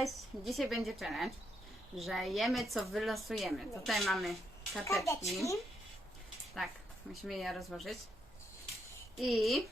Cześć! Dzisiaj będzie challenge, że jemy co wylosujemy. Tutaj mamy karteczki. Tak, musimy je rozłożyć. I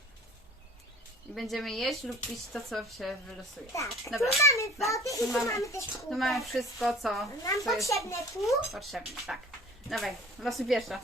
i będziemy jeść lub pić to, co się wylosuje. Tak, Dobra. tu mamy Tak, wody i tu mamy- też. Tu mamy wszystko, co, Nam co jest potrzebne tu. potrzebne. Tak. Dawaj, losuj pierwsza.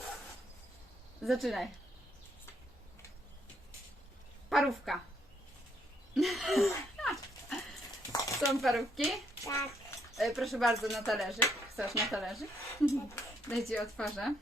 Zaczynaj. Parówka. Są parówki. Tak. E, Proszę bardzo, na talerzyk. Chcesz na talerzyk? Daj ci otworzę.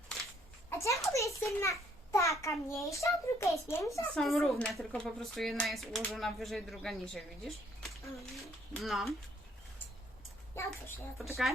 A czemu jest jedna taka mniejsza, a druga jest większa? Są równe, tylko po prostu jedna jest ułożona wyżej, druga niżej, widzisz? Mm. No. Ja otworzę, ja. Poczekaj.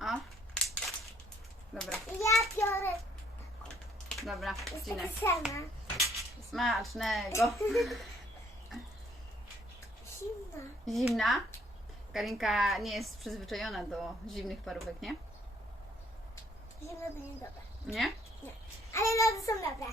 O. Dobra, Ja biorę. dobra, taka sama. Smacznego. Zimna. Zimna. Karinka nie jest przyzwyczajona do zimnych parówek, nie? Zimna to nie dobra. Nie? Nie. Ale lody są dobre.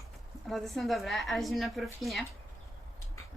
Lody są dobre, ale zimne parówki nie.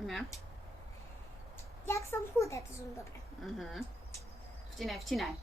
Nie. Jak są chude, to są dobre. Mhm. Wcinaj, wcinaj.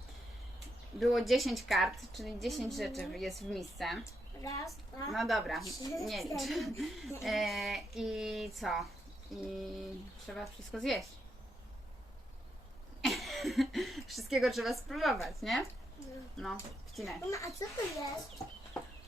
Było 10 kart, czyli 10 rzeczy jest w misce. Raz, dwa, No dobra, trzy, nie licz. cztery. E, I co? I trzeba wszystko zjeść. Wszystkiego trzeba spróbować, nie? No, wcinaj. Mama, a co to jest?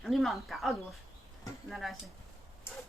Limonka, odłóż. Na razie.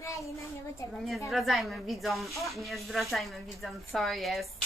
No, nie, potrzeba. Zdradzajmy widzom, nie zdradzajmy widzom, co jest,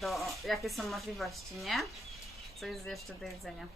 do, jakie są możliwości, nie? Co jest jeszcze do jedzenia.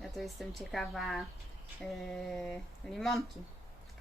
Ja to jestem ciekawa yy, limonki.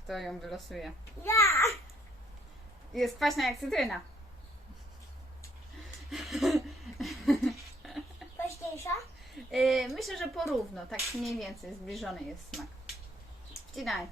Kto ją wylosuje? Ja! Jest kwaśna jak cytryna. Kwaśniejsza? Yy, myślę, że porówno, tak mniej więcej zbliżony jest smak. Wcinaj.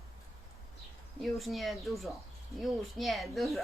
Już nie dużo. Już nie dużo.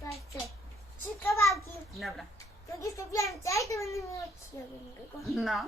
Teraz trzy. Trzy kawałki. Dobra. Jak jest to więcej, to będę miała trzy. No.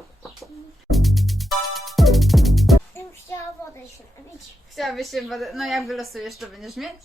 Chciała wodę się napić. Chciałabyś się wodę... No jak wylosujesz, to będziesz mieć?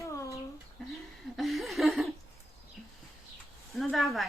No. No dawaj.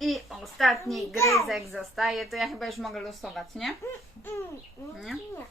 I ostatni gryzek zostaje. To ja chyba już mogę losować, nie? Mm, mm, Nie? nie.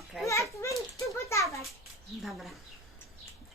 Okej. Ja będę tu podawać. Dobra.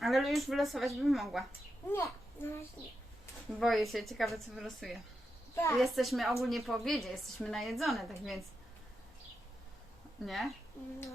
Ale już wylosować bym mogła. Nie. Na razie nie. Boję się, ciekawe co wylosuję. Tak. Jesteśmy ogólnie po obiedzie, jesteśmy najedzone, tak więc... Nie? No.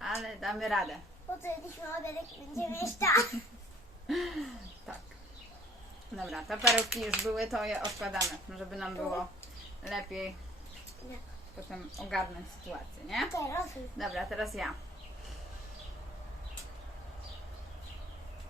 Ale damy radę. Po co jedliśmy obiadek, będziemy jeść tak. Dobra, te perełki już były, to je odkładamy, żeby nam było lepiej potem ogarnąć sytuację, nie? Teraz. Dobra, teraz ja.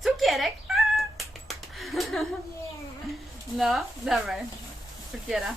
Cukierek! Nie. No, dawaj. Cukiera.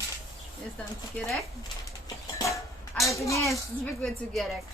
Jest tam cukierek. Ale to nie jest zwykły cukierek.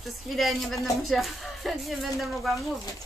Przez chwilę nie będę musiała, nie będę mogła mówić.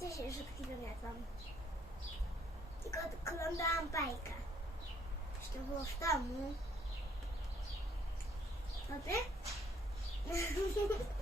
Też jeszcze chwilę jadłam. Tylko oglądałam bajkę. Już to było w domu. Dobre? To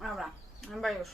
Dobra, chyba już.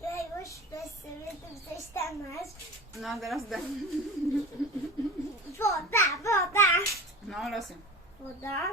Ja już bez sobie tu coś tam masz. No, teraz daj. Woda, woda. No, losy. Woda.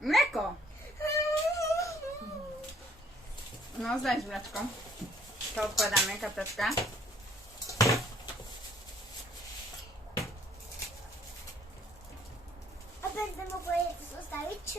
Mleko! No, znajdź mleczko. To odkładamy karteczkę. A będę mogła je zostawić, czy...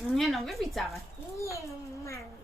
Nie no, wypij całe. Nie no, mama.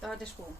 To chociaż pół.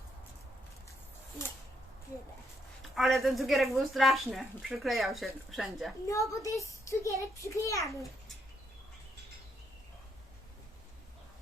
Tyle. Ale ten cukierek był straszny. Przyklejał się wszędzie. No, bo to jest cukierek przyklejany.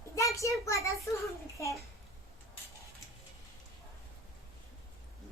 I tak się wkłada słomkę.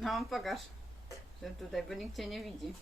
No, pokaż. Że tutaj, bo nikt cię nie widzi.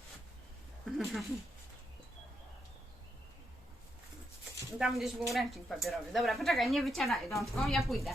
Tam gdzieś był ręcznik papierowy. Dobra, poczekaj, nie wycianaj rączką, ja pójdę.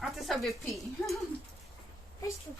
A ty sobie pij. Weź tu.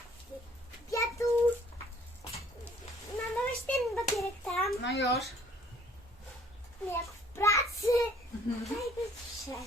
Ja tu... Mama, weź ten papierek tam. No już. Jak w pracy. Najwyższe.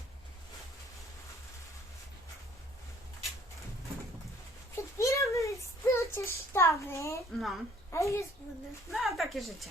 Przed chwilą był stół testowy, No. a już jest woda. No, takie życie.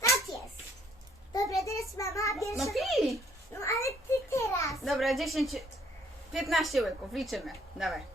Tak jest. Dobra, teraz mama No pierwsza. pij! No ale ty teraz. Dobra, 10, 15 łyków, liczymy. Dawaj.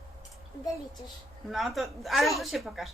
Doliczysz. No to, ale tu się pokaż.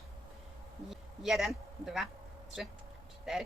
Jeden, dwa, trzy, cztery,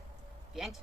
pięć,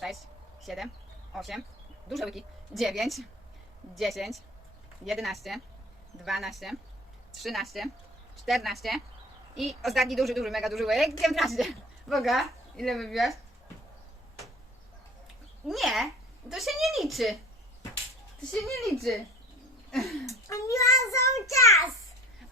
sześć, siedem, osiem, duże łyki, dziewięć, dziesięć, jedenaście, dwanaście, trzynaście, czternaście i ostatni duży, duży, mega duży łyk, piętnaście. Boga, ile wybiłaś? Nie, to się nie liczy. To się nie liczy. A miała cały czas.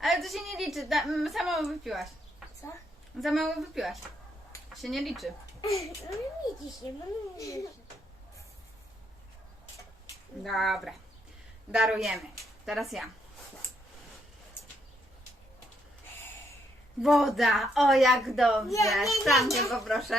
Ale to się nie liczy, da, m, za mało wypiłaś. Co? Za mało wypiłaś. Się nie liczy. No widzisz, nie mam Dobra. Darujemy. Teraz ja. Woda. O, jak dobrze. Nie, nie, nie, nie. poproszę.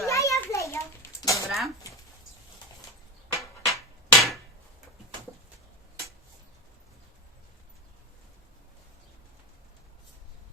Ja, ja, ja wleję. Dobra.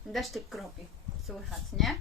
Deszczyk kropi. Słychać, nie?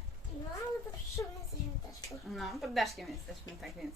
No, ale to przyszło jesteśmy też. No, pod daszkiem jesteśmy, tak więc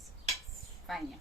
fajnie.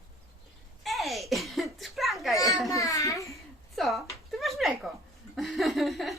Ej, szklanka jest. Mama. Co? Ty masz mleko.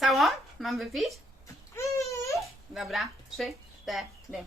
Całą? Mam wypić? Mm. Dobra, trzy, cztery.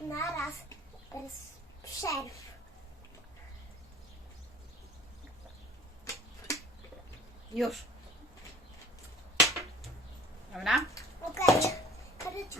Naraz. Bez przerw. Już. Dobra? Okej.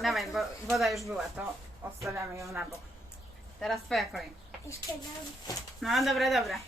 Dawaj, bo woda już była, to odstawiamy ją na bok. Teraz twoja kolej. Jeszcze dam. No, dobra, dobra.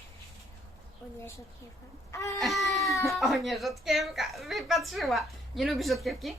O nie. O nie, rzodkiewka, wypatrzyła. Nie lubisz rzodkiewki?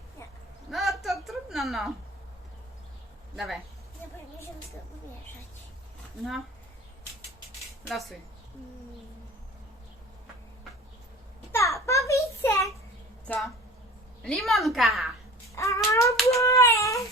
No to trudno, no. Dawaj, Nie będziemy znowu mieszać. no. Losuj. Mm. To, powiedzę. Co? Limonka! A, boję.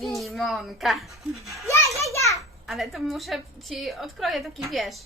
Limonka. Ja, ja, ja. Ale to muszę ci odkroję taki wiesz.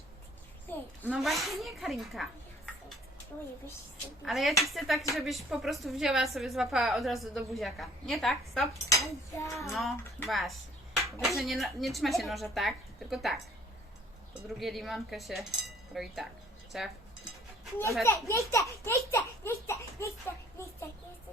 Nie. No właśnie nie Karinka. Ale ja ci chcę tak, żebyś po prostu wzięła sobie złapała od razu do buziaka. Nie tak? Stop. No, właśnie. Po pierwsze nie, nie trzyma się noża tak, tylko tak. Po drugie limonkę się kroi tak. Ciach. Nie chcę, nie chcę, nie chcę, nie chcę, nie chcę, nie chcę, nie chcę.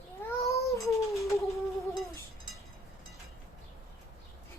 Już.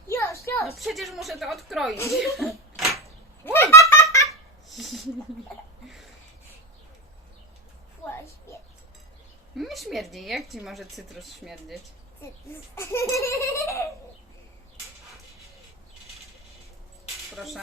Już, No przecież muszę to odkroić. Właśnie. Nie śmierdzi. Jak ci może cytrus śmierdzieć? Proszę.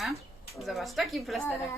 Zobacz, taki plasterek.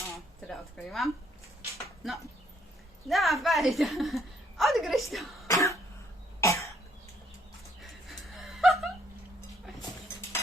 O, tyle odkroiłam. No. Dawaj. Odgryź to.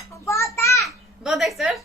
Woda! Wodę chcesz?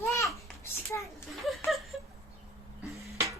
Nie, szklanka.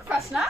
Kwaśna?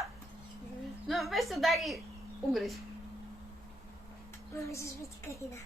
No weź to daj i ugryź. No, Możesz być Karina.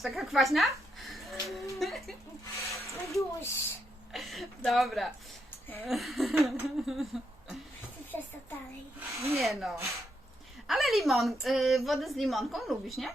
Aż taka kwaśna? Już. Dobra. Chcę przez to dalej. Nie no. Ale limon, y, wodę z limonką lubisz, nie?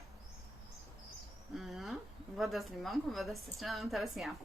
Mm, Woda z limonką, woda z cytryną, teraz ja.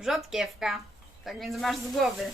Rzodkiewka. Tak więc masz z głowy.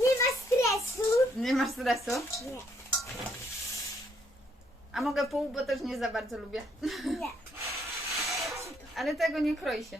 Nie ma stresu. Nie masz stresu? Nie. A mogę pół, bo też nie za bardzo lubię. Nie. Ale tego nie kroi się.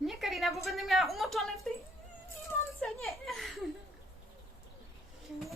Nie, Karina, bo będę miała umoczone w tej limonce, nie.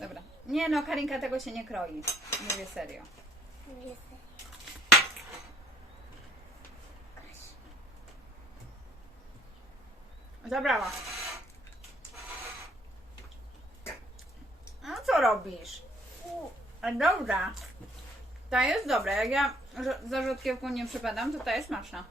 Dobra. Nie no, Karinka, tego się nie kroi. Mówię serio. Zabrała. No co robisz? A dobra. Ta jest dobra. Jak ja za rzodkiewką nie przypadam, to ta jest masza.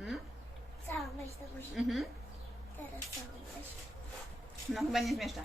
Mm? Całą weź do buzi. Mhm. Teraz całą weź. No chyba nie zmieszczę.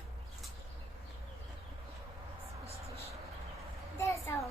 Spuścisz. Teraz całą.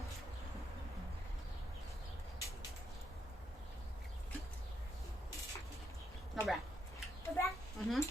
Dobra. Dobra? Mhm.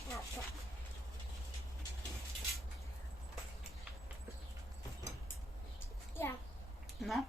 No.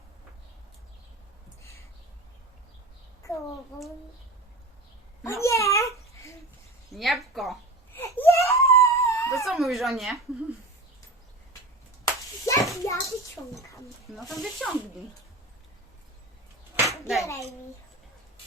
Kołową. O No. nie! Jabłko. Nie! To co mówisz o nie? Ja, ja wyciągam. No to wyciągnij. Mi.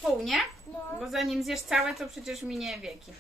Pół, nie? No. Bo zanim zjesz całe, to przecież minie wieki.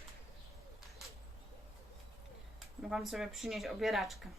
Mogłam sobie przynieść obieraczkę.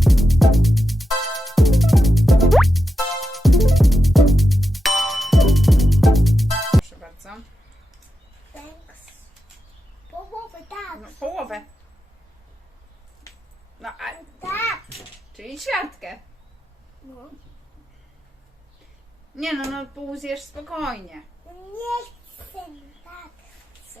Nie no, no pół zjesz spokojnie. Nie chcę, tak chcę.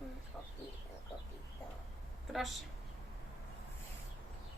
Mm, kopijno, kopijno. Proszę.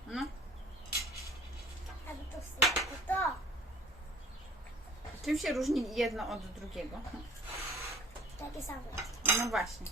No. Ale to słabo, to. Czym się różni jedno od drugiego? Takie same. No właśnie.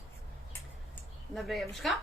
Dobre jabłuszka?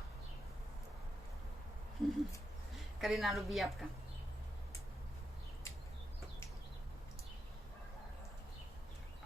Karina lubi jabłka.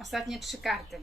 Ostatnie trzy karty.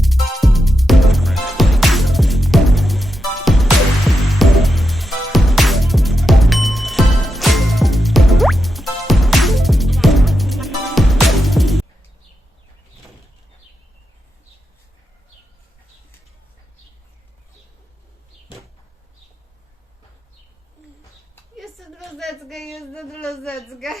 Drozecka.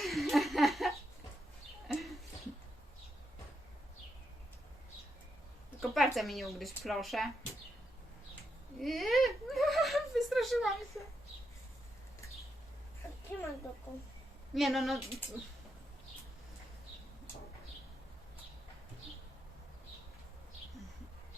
Tylko palca mi nie ugryź, proszę. Wystraszyłam się. Nie mam doku. Nie no, no.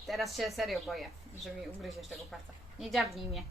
Teraz się serio boję, że mi ugryziesz tego palca. Nie dziabnij mnie.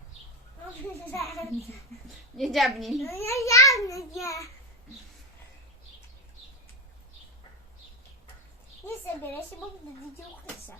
Nie, dziabnij. no nie, nie, nie. Nie zabieraj się, bo będę widział Krysa.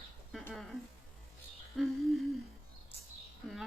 No.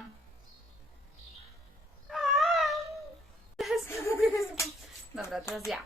Dobra, teraz ja.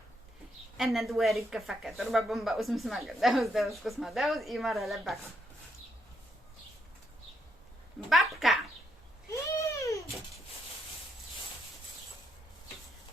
Enet Werike Fake, torba bomba ósmy smaga. Deus, Deus, Kosmadeus i Morele Bak. Babka! Mm.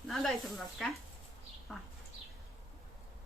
No daj tą babkę. O.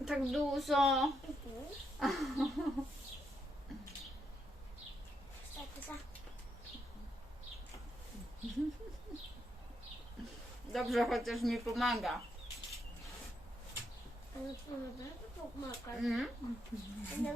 Tak dużo. Dobrze, chociaż mi pomaga. Ale pomaga, to pomaga. Mhm. Nie.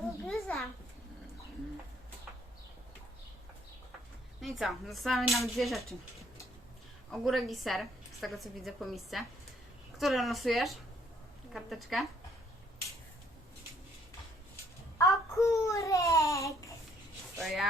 No i co? Zostały nam dwie rzeczy. Ogórek i ser, z tego co widzę po misce. Które losujesz? Karteczkę?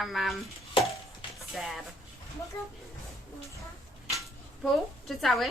Mam ser. Mogę? Mogę? Pół czy cały?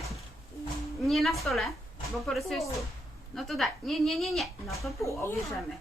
Nie na stole, bo porysujesz Pół. stół. No to daj. Nie, nie, nie, nie. No to pół obierzemy.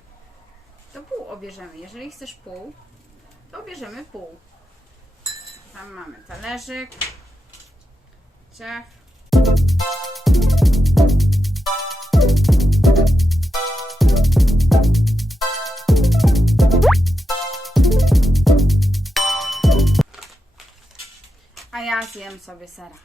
To pół obierzemy. Jeżeli chcesz pół, to obierzemy pół. Tam mamy talerzyk. Ciach. A ja zjem sobie sera.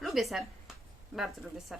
Lubię ser. Bardzo lubię ser.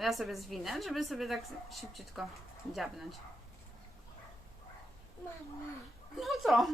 Ja sobie zwinę, żeby sobie tak szybciutko dziabnąć. Mama. No co?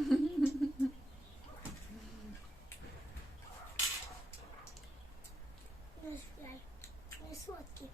Słodki.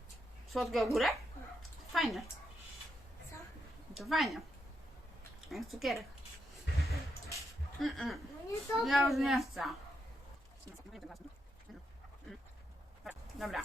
Słodki ogórek? Fajny. Co? To fajnie. Jak cukierek. Nie dobry. Ja już nie chcę. Dobra.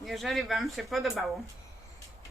Jeżeli Wam się podobało,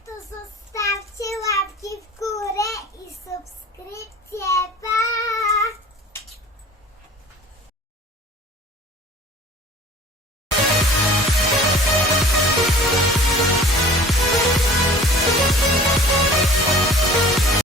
to zostawcie łapki w górę i subskrypcję. Pa!